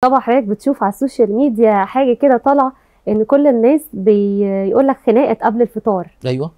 طبعا حضرتك بتشوف على ال social media حاجة كده طالعة إن كل الناس بيقول لك خناقة قبل الفطار. أيوه.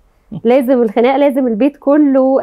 لازم الخناقة لازم البيت كله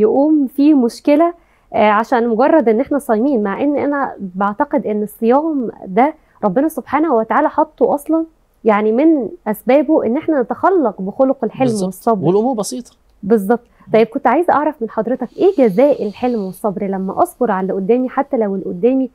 يقوم فيه مشكلة آه، عشان مجرد إن إحنا صايمين مع إن أنا بعتقد إن الصيام ده ربنا سبحانه وتعالى حطه أصلا يعني من أسبابه إن إحنا نتخلق بخلق الحلم بالظبط. والصبر. والأمور بسيطة. بالظبط. طيب كنت عايزة أعرف من حضرتك إيه جزاء الحلم والصبر؟ لما أصبر على اللي قدامي حتى لو اللي قدامي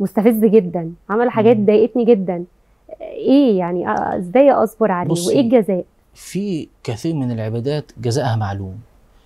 مستفز جدا عمل حاجات. ضايقتني جدا. إيه يعني آه، إزاي أصبر عليه؟ بصي. وإيه الجزاء؟ في كثير من العبادات جزاءها معلوم.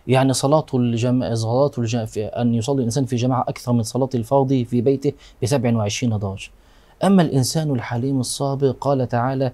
يعني صلاة الجماعة صلاة الجماعة في أن يصلي الإنسان في جماعة أكثر من صلاة الفرض في بيته ب 27 درجة. أما الإنسان الحليم الصابر قال تعالى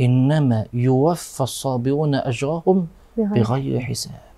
إنما يوفى الصابرون أجرهم بغير حساب.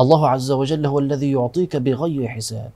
الله عز وجل هو الذي يعطيك بغير حساب.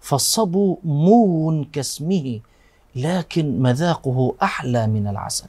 فالصبر مور كاسمه لكن مذاقه أحلى من العسل.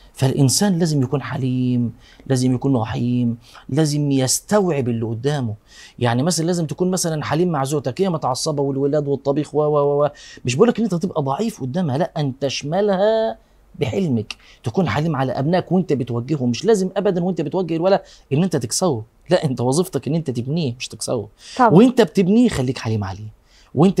فالإنسان لازم يكون حليم لازم يكون رحيم لازم يستوعب اللي قدامه. يعني مثلا لازم تكون مثلا حليم مع زوجتك هي متعصبة والولاد والطبيخ و و و مش بقولك إن أنت تبقى ضعيف قدامها لا ان تشملها بحلمك. تكون حليم على أبنائك وأنت بتوجهه مش لازم ابدا وأنت بتوجه الولد إن أنت تكسره. لا انت وظيفتك ان انت تبنيه مش تكسره. طبعا. وانت بتبنيه خليك حليم عليه. وانت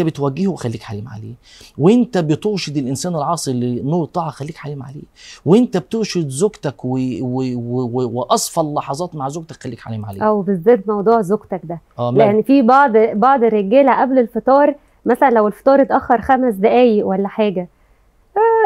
بتوجهه خليك حليم عليه. وانت بترشد الانسان العاصي لنور طاعة خليك حليم عليه. وانت بترشد زوجتك و... و... و... و... وأصفى اللحظات مع زوجتك خليك حليم عليه. أو بالذات موضوع زوجتك ده. مال. لأن في بعض بعض الرجالة قبل الفطار مثلا لو الفطار اتأخر خمس دقايق ولا حاجة آه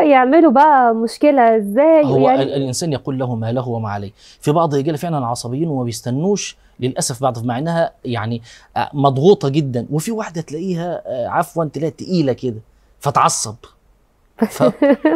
يعملوا بقى مشكلة إزاي هو يعني ال- الإنسان يقول له ما له وما عليه. في بعض الرجاله فعلا عصبيين وما بيستنوش للأسف بعض مع انها يعني آه، مضغوطة جدا. وفي واحدة تلاقيها آه، عفوا تلاقيها تقيلة كده فتعصب. ف...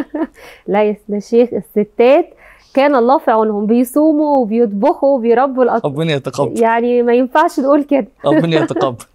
لا يا شيخ الستات كان الله في عونهم بيصوموا وبيطبخوا وبيربوا الأطفال. ربنا يتقبل. يعني ما ينفعش نقول كده. ربنا يتقبل.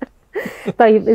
طيب